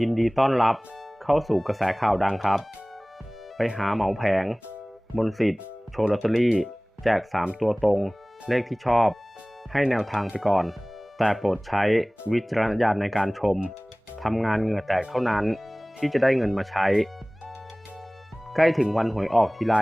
ยินดีต้อนรับเข้าสู่กระแสข่าวดังครับ ไปหาเหมาแผง มนสิทธิ์โชว์ลอตเตอรี่ แจก 3 ตัวตรง เลขที่ชอบ ให้แนวทางไปก่อน แต่โปรดใช้วิจารณญาณในการชมทำงานเหงื่อแตกเท่านั้นที่จะได้เงินมาใช้ ใกล้ถึงวันหวยออกทีไร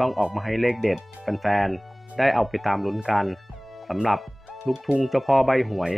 ต้องออกมาให้เลขเด็ดแฟนๆได้เอาไปตามลุ้นกันสำหรับลูกทุ่งเจ้าพ่อใบหวย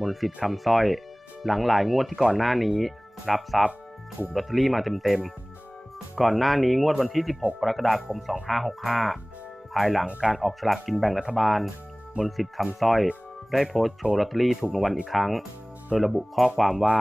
มนสิทธิ์คำสร้อย หลังหลายงวดที่ก่อนหน้านี้ รับทรัพย์ ถูกลอตเตอรี่มาเต็มๆ ก่อนหน้านี้งวดวันที่ 16 กรกฎาคม 2565 ภายหลังการออกฉลากกินแบ่งรัฐบาล มนสิทธิ์คำสร้อย ได้โพสต์โชว์ลอตเตอรี่ถูกรางวัลอีกครั้ง โดยระบุข้อความว่า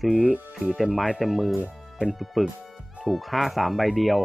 ซื้อถือเต็มไม้เต็มมือ เป็นปึกๆ ถูก 53 ใบเดียว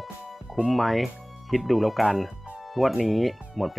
คุ้มไหม คิดดูแล้วกันงวดนี้หมดไป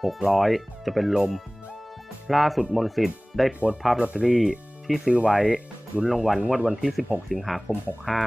9,600 จะเป็นลม ล่าสุดมนสิทธิ์ได้โพสต์ภาพลอตเตอรี่ที่ซื้อไว้ลุ้นรางวัลงวดวันที่ 16 สิงหาคม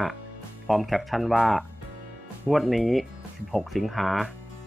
65 พร้อมแคปชั่นว่า งวดนี้ 16 สิงหา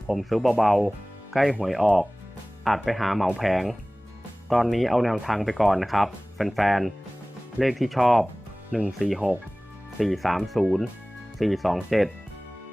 ผมซื้อเบาๆ ใกล้หวยออก อาจไปหาเหมาแผง ตอนนี้เอาแนวทางไปก่อนนะครับ แฟนๆ เลขที่ชอบ 146 430 427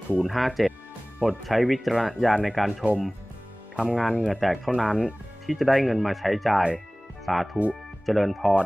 057 โปรดใช้วิจารณญาณในการชม ทำงานเหงื่อแตกเท่านั้น ที่จะได้เงินมาใช้จ่าย สาธุ เจริญพร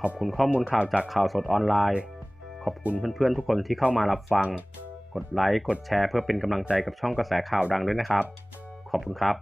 ขอบคุณข้อมูลข่าวจากข่าวสดออนไลน์ ขอบคุณเพื่อนๆทุกคนที่เข้ามารับฟัง กดไลค์ กดแชร์เพื่อเป็นกำลังใจกับช่องกระแสข่าวดังด้วยนะครับ ขอบคุณครับ